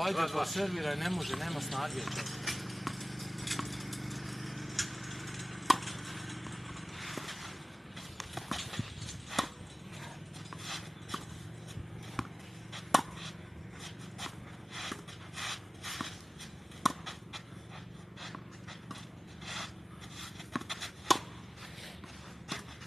Ajde, pa serviraj, ne može, nema snage.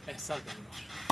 E, sad ga imaš.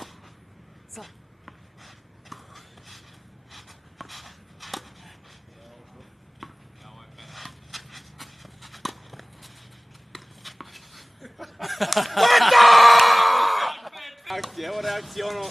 Akcija, evo reakcija ono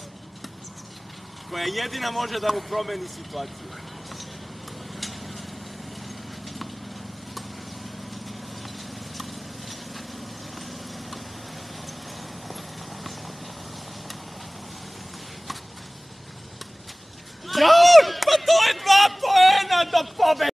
koja jedina može da mu promeni situaciju.